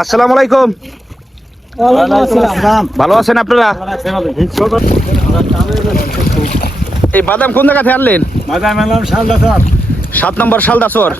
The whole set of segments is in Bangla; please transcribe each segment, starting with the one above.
আসসালামু আলাইকুম। ভালো আছেন আপনারা? এই বাদাম কোন জায়গা থেকে আনলেন সাত নম্বর শালদা। চর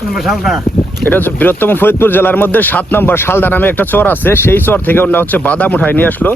এটা হচ্ছে বৃহত্তম ফরিদপুর জেলার মধ্যে সাত নম্বর শালদা নামে একটা চর আছে। সেই চর থেকে ওরা হচ্ছে বাদাম উঠায় নিয়ে আসলো।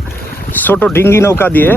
ছোট ডিঙ্গি নৌকা দিয়ে।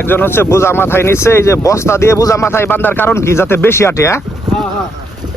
একজন হচ্ছে বোঝা মাথায় নিচ্ছে। এই যে বস্তা দিয়ে বোঝা মাথায় বান্ধার কারণ কি? যাতে বেশি আটে হ্যাঁ?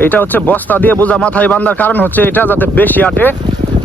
এটা হচ্ছে বস্তা দিয়ে বোঝা মাথায় বান্ধার কারণ হচ্ছে এটা যাতে বেশি আটে।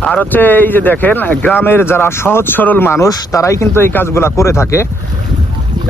আর হচ্ছে এই যে দেখেন, গ্রামের যারা সহজ সরল মানুষ, তারাই কিন্তু এই কাজগুলা করে থাকে।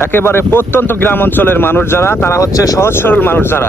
একেবারে প্রত্যন্ত গ্রাম অঞ্চলের মানুষ যারা, তারা হচ্ছে সহজ সরল মানুষ যারা।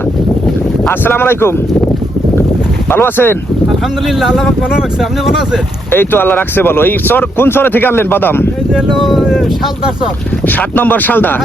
আসসালামু আলাইকুম। ভালো আছেন? আলহামদুলিল্লাহ আল্লাহ ভালো রাখছে। আপনি ভালো আছেন? এই তো আল্লাহ রাখছে বলো এই চর কোন চরে থেকে আনলেন বাদাম? সাত নম্বর শালদা?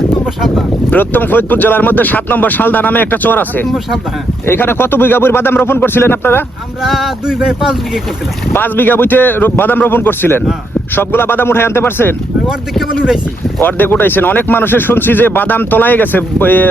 বৃহত্তম ফরিদপুর জেলার মধ্যে সাত নম্বর শালদা নামে একটা চর আছে। হ্যাঁ। এখানে কত বিঘা বই বাদাম রোপণ করছিলেন আপনারা? আমরা দুই ভাই পাঁচ বিঘে করছিলাম। পাঁচ বিঘা বইতে বাদাম রোপণ করছিলেন। হ্যাঁ। সবগুলা বাদাম উঠে আনতে পারছেন? অর্ধেক উঠাইছি। অর্ধেক উঠাইছেন। অনেক মানুষের শুনছি যে বাদাম তলায় গেছে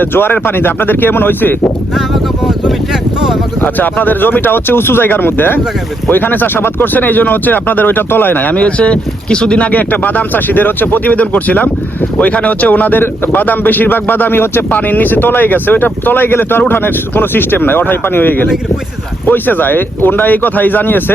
জোয়ারের পানিতে। আপনাদের কি এমন হয়েছে না আমাকে ব- জমি ট্যাক তো আমাকে জমি- আচ্ছা আপনাদের জমিটা হচ্ছে উঁচু জায়গার মধ্যে হ্যাঁ? উঁচু জায়গার মধ্যে। ওইখানে চাষাবাদ করছেন এই জন্য হচ্ছে আপনাদের ওইটা তলায় নাই। আমি হচ্ছে কিছুদিন আগে একটা বাদাম চাষিদের হচ্ছে প্রতিবেদন করছিলাম। ওইখানে হচ্ছে ওনাদের বাদাম বেশিরভাগ বাদামই হচ্ছে পানির নিচে তলায় গেছে। ওইটা তলায় গেলে তো আর উঠানের কোনো সিস্টেম নাই ওঠাই পানি হয়ে গেলে। পয়সে যায়। ওনারা এই কথাই জানিয়েছে।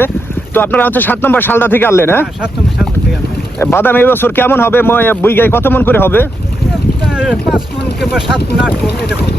তো আপনারা হচ্ছে সাত নম্বর সালদা থেকে আনলেন হ্যাঁ? হ্যাঁ। বাদাম এই বছর কেমন হবে? বুইগায় কত মন করে হবে?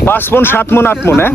পাঁচ মন সাত মন আট মন হ্যাঁ?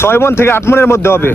ছয় মন থেকে আট মনের মধ্যে হবে।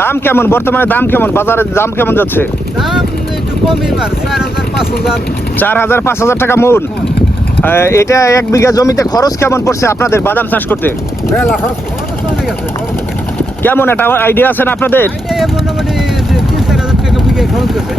দাম কেমন? বর্তমানে দাম কেমন? বাজারের দাম কেমন যাচ্ছে? চার হাজার পাঁচ হাজার। টাকা মন। এটা এক বিঘা জমিতে খরচ কেমন পড়ছে আপনাদের বাদাম চাষ করতে। কেমন? একটা আইডিয়া আছেন আপনাদের? মোটামুটি তিন চার হাজার টাকা বিঘে খরচ গেছে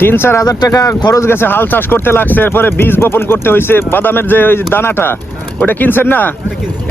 তিন চার হাজার টাকা খরচ গেছে হাল চাষ করতে লাগছে এরপরে বীজ বপন করতে হয়েছে বাদামের যে ওই দানাটা ওটা কিনছেন না?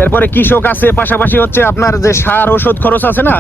এরপরে কৃষক আছে পাশাপাশি হচ্ছে আপনার যে সার ওষুধ খরচ আছে না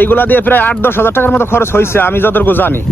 এইগুলা দিয়ে প্রায় আট দশ হাজার টাকার মতো খরচ হয়েছে আমি যতটুকু জানি।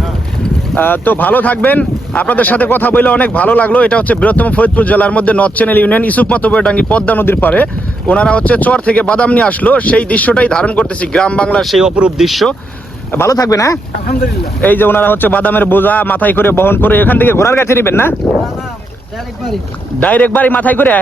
তো ভালো থাকবেন। আপনাদের সাথে কথা বলে অনেক ভালো লাগল। এটা হচ্ছে বৃহত্তম ফরিদপুর জেলার মধ্যে north channel union Yusuf Matbardangi Padma নদীর পারে ওনারা হচ্ছে চর থেকে বাদাম নিয়ে আসলো। সেই দৃশ্যটাই ধারণ করতেছি। গ্রাম বাংলার সেই অপরূপ দৃশ্য। ভালো থাকবেন হ্যাঁ? আলহামদুলিল্লাহ। এই যে ওনারা হচ্ছে বাদামের বোঝা মাথায় করে বহন করে এখান থেকে ঘোড়ার গাছে নেবেন না? ডাইরেক্ট বাড়ি। মাথায় করে?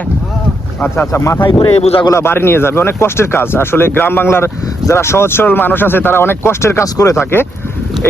আচ্ছা আচ্ছা মাথায় করে এই বোঝাগুলা বাড়ি নিয়ে যাবে অনেক কষ্টের কাজ। আসলে গ্রাম বাংলার যারা সহজ সরল মানুষ আছে তারা অনেক কষ্টের কাজ করে থাকে।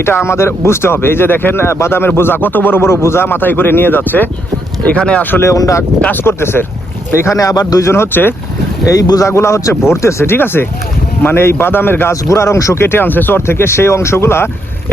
এটা আমাদের বুঝতে হবে। এই যে দেখেন বাদামের বোঝা কত বড় বড় বোঝা মাথায় করে নিয়ে যাচ্ছে। এখানে আসলে ওনারা কাজ করতেছে। এখানে আবার দুইজন হচ্ছে এই বোঝাগুলা হচ্ছে ভরতেছে ঠিক আছে? মানে এই বাদামের গাছ গুড়ার অংশ কেটে আনছে চর থেকে সেই অংশগুলা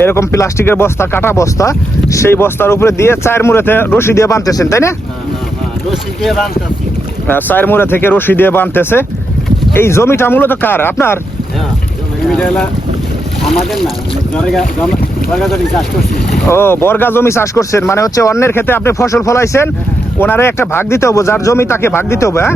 এরকম প্লাস্টিকের বস্তা কাটা বস্তা সেই বস্তার উপরে দিয়ে চায়ের মুড়েতে রশি দিয়ে বানতেছেন তাই না? আহ, চায়ের মুড়ে থেকে রশি দিয়ে বানতেছে। এই জমিটা মূলত কার? আপনার? আমাদের না জমি চাষ করছি। ও বর্গা জমি চাষ করছেন মানে হচ্ছে অন্যের ক্ষেত্রে আপনি ফসল ফলাইছেন ওনারে একটা ভাগ দিতে হবে যার জমি তাকে ভাগ দিতে হবে হ্যাঁ?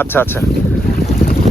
আচ্ছা আচ্ছা।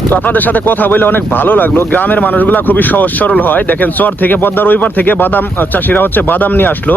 তো আপনাদের সাথে কথা বলে অনেক ভালো লাগল। গ্রামের মানুষগুলা খুবই সহজ সরল হয়। দেখেন, চর থেকে পদ্মার ওই পার থেকে বাদাম চাষিরা হচ্ছে বাদাম নিয়ে আসলো।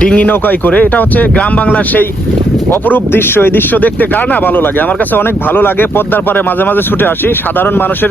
ডিঙ্গি নৌকায় করে। এটা হচ্ছে গ্রাম বাংলার সেই অপরূপ দৃশ্য। এই দৃশ্য দেখতে কার না ভালো লাগে? আমার কাছে অনেক ভালো লাগে। পদ্মার পারে মাঝে মাঝে ছুটে আসি। সাধারণ মানুষের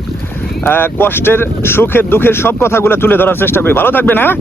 কষ্টের, সুখের, দুঃখের সব কথাগুলো তুলে ধরার চেষ্টা করি। ভালো থাকবে হ্যাঁ?